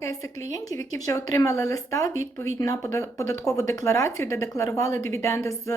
кейси клієнтів, які вже отримали листа відповідь на пода- податкову декларацію, де декларували дивіденди з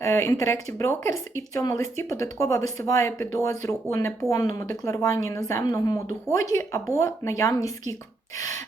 е, Interactive Brokers, і в цьому листі податкова висуває підозру у неповному декларуванні іноземному доході або наявність КІК.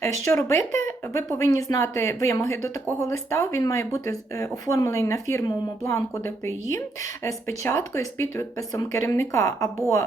Е, Що робити? Ви повинні знати вимоги до такого листа. Він має бути е, оформлений на фірмовому бланку ДПІ е, з печаткою, з підписом керівника або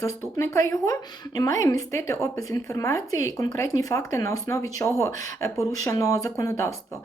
заступника його, і має містити опис інформації і конкретні факти, на основі чого порушено законодавство.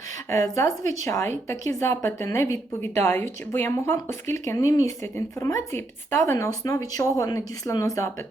Зазвичай такі запити не відповідають вимогам, оскільки не містять інформації, підстави, на основі чого надіслано запит.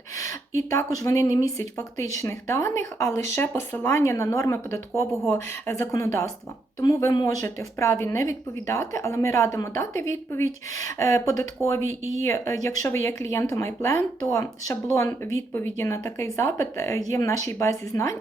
І також вони не містять фактичних даних, а лише посилання на норми податкового е, законодавства. Тому ви можете вправі не відповідати, але ми радимо дати відповідь е, податковій. І е, якщо ви є клієнтом iPlan, то шаблон відповіді на такий запит є в нашій базі знань,